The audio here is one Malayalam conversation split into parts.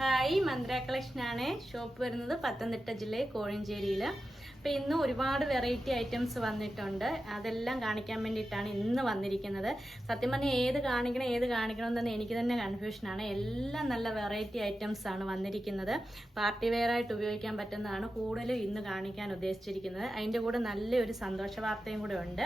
ഹായ് മന്ദിര കളക്ഷനാണ്. ഷോപ്പ് വരുന്നത് പത്തനംതിട്ട ജില്ലയിൽ കോഴഞ്ചേരിയിൽ അപ്പോൾ ഇന്ന് ഒരുപാട് വെറൈറ്റി ഐറ്റംസ് വന്നിട്ടുണ്ട്. അതെല്ലാം കാണിക്കാൻ വേണ്ടിയിട്ടാണ് ഇന്ന് വന്നിരിക്കുന്നത്. സത്യം പറഞ്ഞാൽ ഏത് കാണിക്കണം ഏത് കാണിക്കണം എന്ന് എനിക്ക് തന്നെ കൺഫ്യൂഷനാണ് എല്ലാം നല്ല വെറൈറ്റി ഐറ്റംസ് ആണ് വന്നിരിക്കുന്നത്. പാർട്ടി വെയർ ആയിട്ട് ഉപയോഗിക്കാൻ പറ്റുന്നതാണ് കൂടുതലും ഇന്ന് കാണിക്കാൻ ഉദ്ദേശിച്ചിരിക്കുന്നത്. അതിന്റെ കൂടെ നല്ലൊരു സന്തോഷ വാർത്തയും കൂടെ ഉണ്ട്.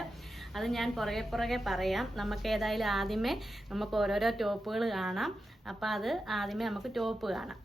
അത് ഞാൻ പുറകെ പുറകെ പറയാം. നമുക്ക് ഏതായാലും ആദ്യമേ നമുക്ക് ഓരോരോ ടോപ്പുകൾ കാണാം. അപ്പോൾ അത് ആദ്യമേ നമുക്ക് ടോപ്പ് കാണാം.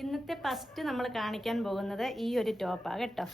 ഇന്നത്തെ ഫസ്റ്റ് നമ്മൾ കാണിക്കാൻ പോകുന്നത് ഈ ഒരു ടോപ്പാണ് കേട്ടോ.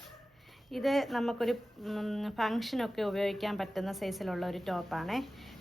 ഇത് നമുക്കൊരു ഫങ്ഷനൊക്കെ ഉപയോഗിക്കാൻ പറ്റുന്ന സൈസിലുള്ള ഒരു ടോപ്പാണേ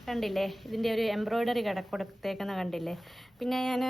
കണ്ടില്ലേ? ഇതിന്റെ ഒരു എംബ്രോയ്ഡറി കട കൊടുത്തേക്കുന്ന കണ്ടില്ലേ? പിന്നെ ഞാൻ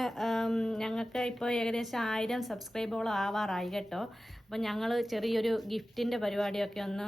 ഞങ്ങൾക്ക് ഇപ്പോൾ ഏകദേശം ആയിരം സബ്സ്ക്രൈബോളം ആവാറായി കേട്ടോ. അപ്പോൾ ഞങ്ങൾ ചെറിയൊരു ഗിഫ്റ്റിന്റെ പരിപാടിയൊക്കെ ഒന്ന്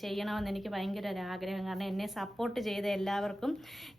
ചെയ്യണമെന്ന് എനിക്ക് ഭയങ്കര ഒരു ആഗ്രഹം കാരണം എന്നെ സപ്പോർട്ട് ചെയ്ത എല്ലാവർക്കും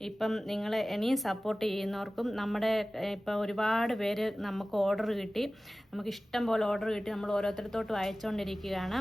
ഇപ്പം നിങ്ങൾ ഇനിയും സപ്പോർട്ട് ചെയ്യുന്നവർക്കും നമ്മുടെ ഇപ്പോൾ ഒരുപാട് പേര് നമുക്ക് ഓർഡർ കിട്ടി. നമുക്ക് ഇഷ്ടം പോലെ ഓർഡർ കിട്ടി. നമ്മൾ ഓരോരുത്തരത്തോട്ടും അയച്ചുകൊണ്ടിരിക്കുകയാണ്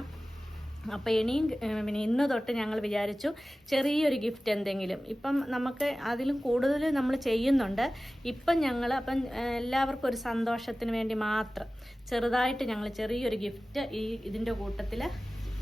അപ്പോൾ ഇനിയും പിന്നെ ഇന്ന് തൊട്ട് ഞങ്ങൾ വിചാരിച്ചു ചെറിയൊരു ഗിഫ്റ്റ് എന്തെങ്കിലും. ഇപ്പം നമുക്ക് അതിലും കൂടുതൽ നമ്മൾ ചെയ്യുന്നുണ്ട്. ഇപ്പം ഞങ്ങൾ അപ്പം എല്ലാവർക്കും ഒരു സന്തോഷത്തിന് വേണ്ടി മാത്രം ചെറുതായിട്ട് ഞങ്ങൾ ചെറിയൊരു ഗിഫ്റ്റ് ഈ ഇതിന്റെ കൂട്ടത്തിൽ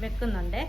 വെക്കുന്നുണ്ടേ.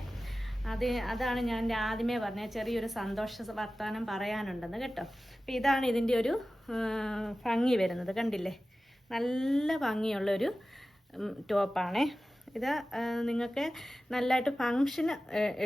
അത് അതാണ് ഞാൻ ആദ്യമേ പറഞ്ഞത്. ചെറിയൊരു സന്തോഷ വർത്തമാനം പറയാനുണ്ടെന്ന് കേട്ടോ. അപ്പം ഇതാണ് ഇതിന്റെ ഒരു ഭംഗി വരുന്നത്. കണ്ടില്ലേ? നല്ല ഭംഗിയുള്ളൊരു ടോപ്പാണേ. ഇത് നിങ്ങൾക്ക് നല്ലതായിട്ട് ഫങ്ഷന്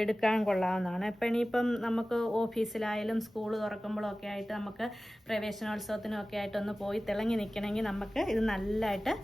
എടുക്കാൻ കൊള്ളാവുന്നതാണ്. ഇപ്പം ഇനിയിപ്പം നമുക്ക് ഓഫീസിലായാലും സ്കൂൾ തുറക്കുമ്പോഴും ഒക്കെ ആയിട്ട് നമുക്ക് പ്രവേശനോത്സവത്തിനും ഒക്കെ ആയിട്ടൊന്ന് പോയി തിളങ്ങി നിൽക്കണമെങ്കിൽ നമുക്ക് ഇത് നല്ലതായിട്ട്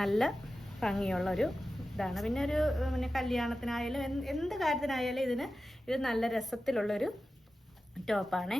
നല്ല ഭംഗിയുള്ളൊരു ഇതാണ്. പിന്നെ ഒരു പിന്നെ കല്യാണത്തിനായാലും എന്ത് കാര്യത്തിനായാലും ഇതിന് ഇത് നല്ല രസത്തിലുള്ളൊരു ടോപ്പാണ്.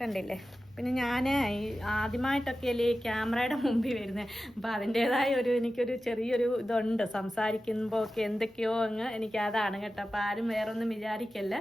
കണ്ടില്ലേ? പിന്നെ ഞാൻ ആദ്യമായിട്ടൊക്കെയല്ലേ ഈ ക്യാമറയുടെ മുമ്പിൽ വരുന്നത് അപ്പോൾ അതിന്റേതായ ഒരു എനിക്കൊരു ചെറിയൊരു ഇതുണ്ട്. സംസാരിക്കുമ്പോൾ ഒക്കെ എന്തൊക്കെയോ അങ്ങ് എനിക്ക് അതാണ് കേട്ടോ. അപ്പോൾ ആരും വേറൊന്നും വിചാരിക്കല്ല.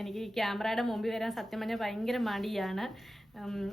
എനിക്ക് ഈ ക്യാമറയുടെ മുമ്പിൽ വരാൻ സത്യം പറഞ്ഞാൽ ഭയങ്കര മടിയാണ്.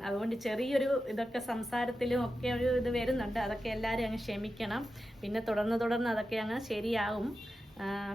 അതുകൊണ്ട് ചെറിയൊരു ഇതൊക്കെ സംസാരത്തിലും ഒക്കെ ഒരു ഇത് വരുന്നുണ്ട്. അതൊക്കെ എല്ലാവരും അങ്ങ് ക്ഷമിക്കണം. പിന്നെ തുടർന്ന് തുടർന്ന് അതൊക്കെ അങ്ങ് ശരിയാവും.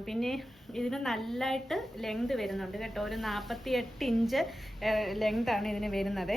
പിന്നെ ഇതിന് നല്ലതായിട്ട് ലെങ്ത് വരുന്നുണ്ട് കേട്ടോ. ഒരു നാൽപ്പത്തി എട്ട് ഇഞ്ച് ലെങ്താണ് ഇതിന് വരുന്നത്.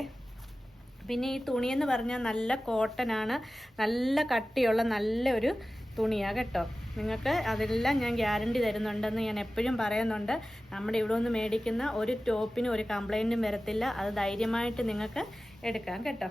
പിന്നെ ഈ തുണിയെന്ന് പറഞ്ഞാൽ നല്ല കോട്ടനാണ് നല്ല കട്ടിയുള്ള നല്ല ഒരു തുണിയാണ് കേട്ടോ. നിങ്ങൾക്ക് അതെല്ലാം ഞാൻ ഗ്യാരണ്ടി തരുന്നുണ്ടെന്ന് ഞാൻ എപ്പോഴും പറയുന്നുണ്ട്. നമ്മുടെ ഇവിടെ നിന്ന് മേടിക്കുന്ന ഒരു ടോപ്പിനും ഒരു കംപ്ലൈന്റും വരത്തില്ല. അത് ധൈര്യമായിട്ട് നിങ്ങൾക്ക് എടുക്കാം കേട്ടോ.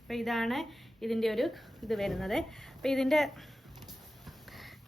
അപ്പോൾ ഇതാണ് ഇതിന്റെ ഒരു ഇത് വരുന്നത്. അപ്പോൾ ഇതിന്റെ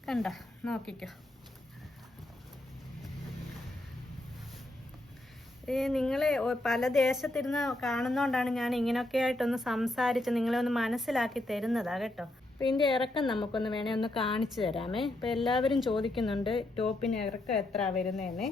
കണ്ട നോക്കിക്കോ. നിങ്ങൾ പല ദേശത്തിരുന്ന് കാണുന്നതുകൊണ്ടാണ് ഞാൻ ഇങ്ങനെയൊക്കെ ആയിട്ടൊന്ന് സംസാരിച്ച് നിങ്ങളെ ഒന്ന് മനസ്സിലാക്കി തരുന്നതാ കേട്ടോ. അപ്പം ഇതിന്റെ ഇറക്കം നമുക്കൊന്ന് വേണേൽ ഒന്ന് കാണിച്ചു തരാമേ. ഇപ്പം എല്ലാവരും ചോദിക്കുന്നുണ്ട് ടോപ്പിന് ഇറക്കം എത്ര വരുന്നതെന്ന്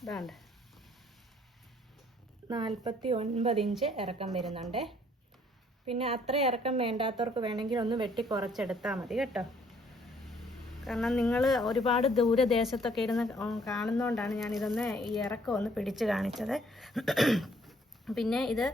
ഇതാണ്ട്. നാൽപ്പത്തി ഒൻപത് ഇഞ്ച് ഇറക്കം വരുന്നുണ്ട്. പിന്നെ അത്ര ഇറക്കം വേണ്ടാത്തവർക്ക് വേണമെങ്കിൽ ഒന്ന് വെട്ടി കുറച്ചെടുത്താൽ മതി കേട്ടോ. കാരണം നിങ്ങൾ ഒരുപാട് ദൂരദേശത്തൊക്കെ ഇരുന്ന് കാണുന്നതുകൊണ്ടാണ് ഞാനിതൊന്ന് ഈ ഇറക്കം ഒന്ന് പിടിച്ച് കാണിച്ചത്. പിന്നെ ഇത്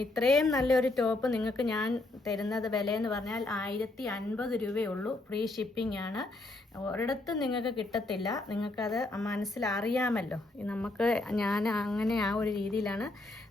ഇത്രയും നല്ലൊരു ടോപ്പ് നിങ്ങൾക്ക് ഞാൻ തരുന്നത് വിലയെന്ന് പറഞ്ഞാൽ ആയിരത്തി അൻപത് രൂപയുള്ളൂ ഫ്രീ ഷിപ്പിംഗ് ആണ്. ഒരിടത്തും നിങ്ങൾക്ക് കിട്ടത്തില്ല. നിങ്ങൾക്കത് മനസ്സിലറിയാമല്ലോ. നമുക്ക് ഞാൻ അങ്ങനെ ആ ഒരു രീതിയിലാണ്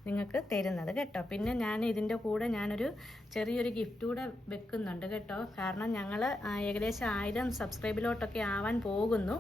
നിങ്ങൾക്ക് തരുന്നത് കേട്ടോ. പിന്നെ ഞാൻ ഇതിന്റെ കൂടെ ഞാനൊരു ചെറിയൊരു ഗിഫ്റ്റ് കൂടെ വെക്കുന്നുണ്ട് കേട്ടോ. കാരണം ഞങ്ങൾ ഏകദേശം ആയിരം സബ്സ്ക്രൈബിലോട്ടൊക്കെ ആവാൻ പോകുന്നു.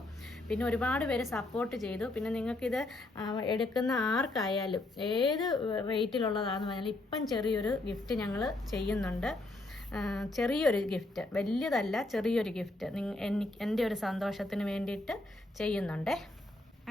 പിന്നെ ഒരുപാട് പേര് സപ്പോർട്ട് ചെയ്തു. പിന്നെ നിങ്ങൾക്കിത് എടുക്കുന്ന ആർക്കായാലും ഏത് റേറ്റിലുള്ളതാണെന്ന് പറഞ്ഞാൽ ഇപ്പം ചെറിയൊരു ഗിഫ്റ്റ് ഞങ്ങൾ ചെയ്യുന്നുണ്ട്. ചെറിയൊരു ഗിഫ്റ്റ്. വലിയതല്ല ചെറിയൊരു ഗിഫ്റ്റ്. എനിക്ക് എന്റെ ഒരു സന്തോഷത്തിന് വേണ്ടിയിട്ട് ചെയ്യുന്നുണ്ടേ.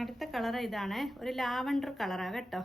അടുത്ത കളർ ഇതാണ്. ഒരു ലാവണ്ടർ കളറാണ് കേട്ടോ.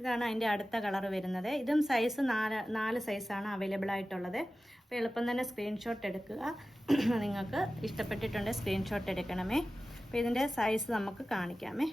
ഇതാണ് അതിന്റെ അടുത്ത കളർ വരുന്നത്. ഇതും സൈസ് നാല് നാല് സൈസാണ് അവൈലബിൾ ആയിട്ടുള്ളത്. അപ്പോൾ എളുപ്പം തന്നെ സ്ക്രീൻഷോട്ട് എടുക്കുക. നിങ്ങൾക്ക് ഇഷ്ടപ്പെട്ടിട്ടുണ്ടെങ്കിൽ സ്ക്രീൻഷോട്ട് എടുക്കണമേ. അപ്പോൾ ഇതിന്റെ സൈസ് നമുക്ക് കാണിക്കാമേ.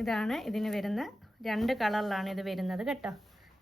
ഇതാണ് ഇതിന് വരുന്ന രണ്ട് കളറിലാണ് ഇത് വരുന്നത് കേട്ടോ.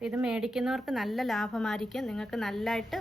ഇത് മേടിക്കുന്നവർക്ക് നല്ല ലാഭമായിരിക്കും. നിങ്ങൾക്ക് നല്ലതായിട്ട്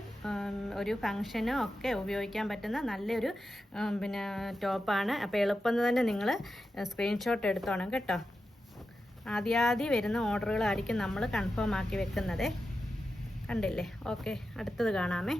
ഒരു ഫങ്ഷനോ ഒക്കെ ഉപയോഗിക്കാൻ പറ്റുന്ന നല്ലൊരു പിന്നെ ടോപ്പാണ്. അപ്പോൾ എളുപ്പം തന്നെ നിങ്ങൾ സ്ക്രീൻഷോട്ട് എടുത്തോണം കേട്ടോ. ആദ്യാദ്യം വരുന്ന ഓർഡറുകളായിരിക്കും നമ്മൾ കൺഫേം ആക്കി വെക്കുന്നത്. കണ്ടില്ലേ? ഓക്കെ അടുത്തത് കാണാമേ.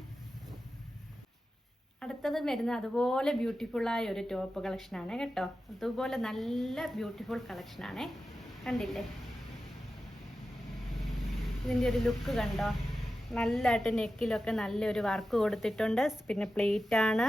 അടുത്തത് വരുന്നത് അതുപോലെ ബ്യൂട്ടിഫുള്ളായ ഒരു ടോപ്പ് കളക്ഷനാണ് കേട്ടോ. അതുപോലെ നല്ല ബ്യൂട്ടിഫുൾ കളക്ഷനാണ് കണ്ടില്ലേ? ഇതിന്റെ ഒരു ലുക്ക് കണ്ടോ? നല്ലതായിട്ട് നെക്കിലൊക്കെ നല്ലൊരു വർക്ക് കൊടുത്തിട്ടുണ്ട്. പിന്നെ പ്ലേറ്റാണ്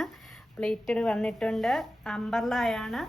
പ്ലേറ്റഡ് വന്നിട്ടുണ്ട്. അമ്പർലായാണ്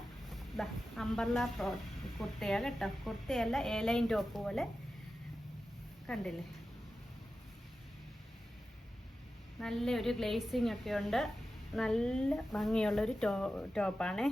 അമ്പർല പ്രോ കുർത്തയാ കേട്ടോ. കുർത്തയല്ല ഏലൈൻ ടോപ്പ് പോലെ. കണ്ടില്ലേ? നല്ലൊരു ഗ്ലേസിംഗ് ഒക്കെ ഉണ്ട്. നല്ല ഭംഗിയുള്ളൊരു ടോ ടോപ്പാണേ.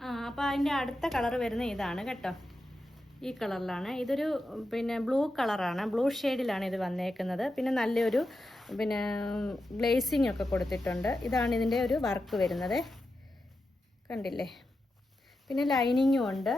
ആ അപ്പോൾ അതിന്റെ അടുത്ത കളർ വരുന്ന ഇതാണ് കേട്ടോ. ഈ കളറിലാണ്. ഇതൊരു പിന്നെ ബ്ലൂ കളറാണ്. ബ്ലൂ ഷെയ്ഡിലാണ് ഇത് വന്നേക്കുന്നത്. പിന്നെ നല്ലൊരു പിന്നെ ഗ്ലേസിംഗ് ഒക്കെ കൊടുത്തിട്ടുണ്ട്. ഇതാണ് ഇതിന്റെ ഒരു വർക്ക് വരുന്നത്. കണ്ടില്ലേ? പിന്നെ ലൈനിങ്ങും ഉണ്ട്.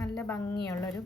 നല്ല ഭംഗിയുള്ളൊരു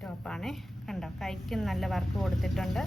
ടോപ്പാണേ. കണ്ടോ? കൈക്കും നല്ല വർക്ക് കൊടുത്തിട്ടുണ്ട്.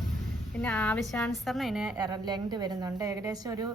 പിന്നെ ആവശ്യാനുസരണം ഇതിന് ലെങ്ത് വരുന്നുണ്ട്. ഏകദേശം ഒരു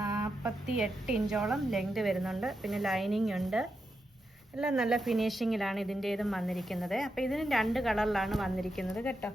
നാൽപ്പത്തി എട്ട് ഇഞ്ചോളം ലെങ്ത് വരുന്നുണ്ട്. പിന്നെ ലൈനിങ് ഉണ്ട്. എല്ലാം നല്ല ഫിനിഷിങ്ങിലാണ് ഇതിന്റെ ഇതും വന്നിരിക്കുന്നത്. അപ്പോൾ ഇതിന് രണ്ട് കളറിലാണ് വന്നിരിക്കുന്നത് കേട്ടോ.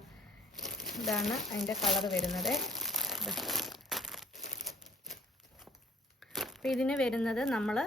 ഇതാണ് അതിന്റെ കളർ വരുന്നത്. അപ്പോൾ ഇതിന് വരുന്നത് നമ്മൾ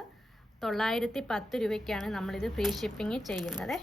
തൊള്ളായിരത്തി പത്ത് രൂപയ്ക്കാണ് നമ്മളിത് ഫ്രീ ഷിപ്പിംഗ് ചെയ്യുന്നത്.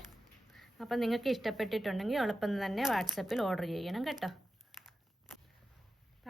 അപ്പം നിങ്ങൾക്ക് ഇഷ്ടപ്പെട്ടിട്ടുണ്ടെങ്കിൽ എളുപ്പം തന്നെ വാട്സപ്പിൽ ഓർഡർ ചെയ്യണം കേട്ടോ.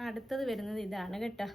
അടുത്തത് വരുന്നത് ഇതാണ് കേട്ടോ.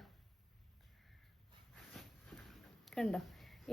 കണ്ടോ?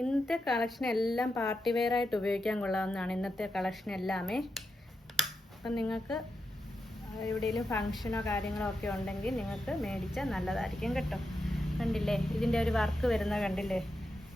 ഇന്നത്തെ കളക്ഷൻ എല്ലാം പാർട്ടി വെയർ ആയിട്ട് ഉപയോഗിക്കാൻ കൊള്ളാവുന്നതാണ്. ഇന്നത്തെ കളക്ഷൻ എല്ലാമേ. അപ്പം നിങ്ങൾക്ക് എവിടെയെങ്കിലും ഫങ്ഷനോ കാര്യങ്ങളോ ഒക്കെ ഉണ്ടെങ്കിൽ നിങ്ങൾക്ക് മേടിച്ചാൽ നല്ലതായിരിക്കും കേട്ടോ. കണ്ടില്ലേ? ഇതിന്റെ ഒരു വർക്ക് വരുന്ന കണ്ടില്ലേ?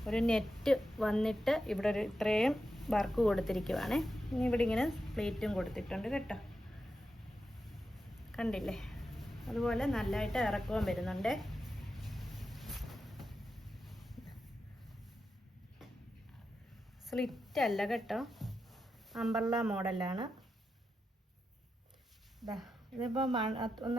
ഒരു നെറ്റ് വന്നിട്ട് ഇവിടെ ഒരു ഇത്രയും വർക്ക് കൊടുത്തിരിക്കുവാണേ. ഇനി ഇവിടെ ഇങ്ങനെ പ്ലേറ്റും കൊടുത്തിട്ടുണ്ട് കേട്ടോ. കണ്ടില്ലേ? അതുപോലെ നല്ലതായിട്ട് ഇറക്കുവാൻ വരുന്നുണ്ട്. സ്ലിറ്റ് അല്ല കേട്ടോ. അമ്പർല മോഡലാണ് ഇതിപ്പോൾ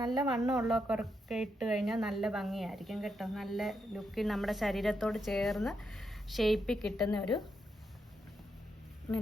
നല്ല വണ്ണമുള്ളവർക്കൊക്കെ ഇട്ട് കഴിഞ്ഞാൽ നല്ല ഭംഗിയായിരിക്കും കേട്ടോ. നല്ല ലുക്കിൽ നമ്മുടെ ശരീരത്തോട് ചേർന്ന് ഷേപ്പിൽ കിട്ടുന്ന ഒരു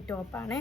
ടോപ്പാണേ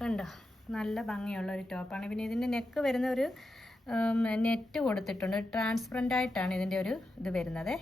കണ്ടോ? നല്ല ഭംഗിയുള്ള ഒരു ടോപ്പാണ് പിന്നെ ഇതിന്റെ നെക്ക് വരുന്ന ഒരു നെറ്റ് കൊടുത്തിട്ടുണ്ട്. ട്രാൻസ്പെറന്റ് ആയിട്ടാണ് ഇതിന്റെ ഒരു ഇത് വരുന്നത്.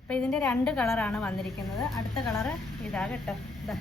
അപ്പോൾ ഇതിന്റെ രണ്ട് കളറാണ് വന്നിരിക്കുന്നത്. അടുത്ത കളറ് ഇതാ കേട്ടോ. ഇതാ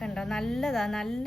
കണ്ടോ? നല്ലതാ. നല്ല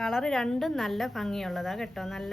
കളർ രണ്ടും നല്ല ഭംഗിയുള്ളതാ കേട്ടോ. നല്ല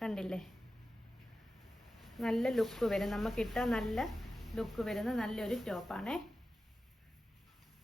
കണ്ടില്ലേ? നല്ല ലുക്ക് വരും. നമുക്ക് ഇട്ടാൽ നല്ല ലുക്ക് വരുന്ന നല്ലൊരു ടോപ്പാണേ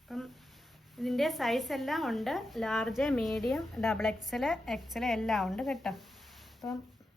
അപ്പം ഇതിന്റെ സൈസ് എല്ലാം ഉണ്ട്. Large medium double XL XL എല്ലാം ഉണ്ട് കേട്ടോ. അപ്പം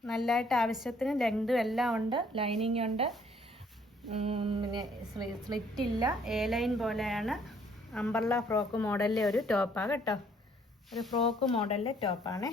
നല്ലതായിട്ട് ആവശ്യത്തിന് ലെങ്തും എല്ലാം ഉണ്ട്. ലൈനിങ് ഉണ്ട്. പിന്നെ സ്ലിറ്റ് ഇല്ല എ ലൈൻ പോലെയാണ് അമ്പർല ഫ്രോക്ക് മോഡലിലെ ഒരു ടോപ്പാണ് കേട്ടോ. ഒരു ഫ്രോക്ക് മോഡലിലെ ടോപ്പാണേ.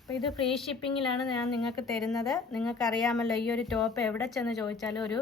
അപ്പോൾ ഇത് ഫ്രീ ഷിപ്പിങ്ങിലാണ് ഞാൻ നിങ്ങൾക്ക് തരുന്നത്. നിങ്ങൾക്കറിയാമല്ലോ ഈ ഒരു ടോപ്പ് എവിടെ ചെന്ന് ചോദിച്ചാലും ഒരു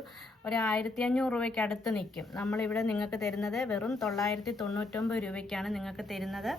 ഒരു ആയിരത്തി അഞ്ഞൂറ് രൂപയ്ക്ക് അടുത്ത് നിൽക്കും. നമ്മളിവിടെ നിങ്ങൾക്ക് തരുന്നത് വെറും തൊള്ളായിരത്തി തൊണ്ണൂറ്റൊമ്പത് രൂപയ്ക്കാണ് നിങ്ങൾക്ക് തരുന്നത്.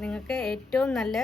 നിങ്ങൾക്ക് ഏറ്റവും നല്ല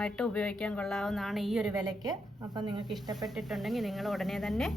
ആയിട്ട് ഉപയോഗിക്കാൻ കൊള്ളാവുന്നതാണ് ഈ ഒരു വിലയ്ക്ക്. അപ്പം നിങ്ങൾക്ക് ഇഷ്ടപ്പെട്ടിട്ടുണ്ടെങ്കിൽ നിങ്ങൾ ഉടനെ തന്നെ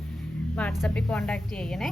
വാട്സപ്പിൽ കോൺടാക്റ്റ് ചെയ്യണേ.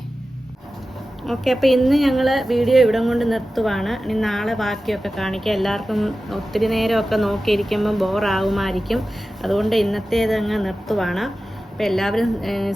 ഓക്കെ അപ്പോൾ ഇന്ന് ഞങ്ങൾ വീഡിയോ ഇവിടം കൊണ്ട് നിർത്തുവാണ്. ഇനി നാളെ ബാക്കിയൊക്കെ കാണിക്കാം. എല്ലാവർക്കും ഒത്തിരി നേരമൊക്കെ നോക്കിയിരിക്കുമ്പോൾ ബോറാകുമായിരിക്കും അതുകൊണ്ട് ഇന്നത്തേത് അങ്ങ് നിർത്തുവാണ്. അപ്പോൾ എല്ലാവരും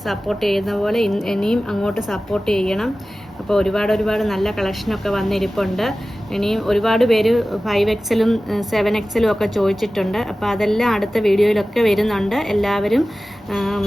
സപ്പോർട്ട് ചെയ്യുന്ന പോലെ ഇനിയും അങ്ങോട്ട് സപ്പോർട്ട് ചെയ്യണം. അപ്പോൾ ഒരുപാട് ഒരുപാട് നല്ല കളക്ഷനൊക്കെ വന്നിരിപ്പുണ്ട്. ഇനിയും ഒരുപാട് പേര് ഫൈവ് എക്സലും സെവൻ എക്സലും ഒക്കെ ചോദിച്ചിട്ടുണ്ട്. അപ്പോൾ അതെല്ലാം അടുത്ത വീഡിയോയിലൊക്കെ വരുന്നുണ്ട്. എല്ലാവരും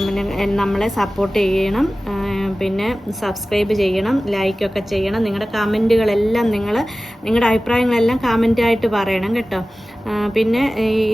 പിന്നെ നമ്മളെ സപ്പോർട്ട് ചെയ്യണം. പിന്നെ സബ്സ്ക്രൈബ് ചെയ്യണം ലൈക്കൊക്കെ ചെയ്യണം. നിങ്ങളുടെ കമന്റുകളെല്ലാം നിങ്ങൾ നിങ്ങളുടെ അഭിപ്രായങ്ങളെല്ലാം കമന്റായിട്ട് പറയണം കേട്ടോ. പിന്നെ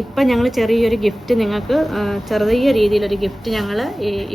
ഇപ്പം ഞങ്ങൾ ചെറിയൊരു ഗിഫ്റ്റ് നിങ്ങൾക്ക് ചെറിയ രീതിയിലൊരു ഗിഫ്റ്റ് ഞങ്ങൾ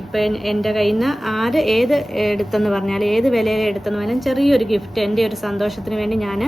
ഇപ്പം എന്റെ കയ്യിൽ നിന്ന് ആര് ഏത് എടുത്തെന്ന് പറഞ്ഞാൽ ഏത് വിലയിൽ എടുത്തെന്ന് പറഞ്ഞാൽ ചെറിയൊരു ഗിഫ്റ്റ് എന്റെ ഒരു സന്തോഷത്തിന് വേണ്ടി ഞാൻ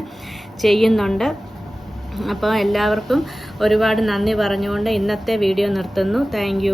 ചെയ്യുന്നുണ്ട്. അപ്പോൾ എല്ലാവർക്കും ഒരുപാട് നന്ദി പറഞ്ഞുകൊണ്ട് ഇന്നത്തെ വീഡിയോ നിർത്തുന്നു. താങ്ക്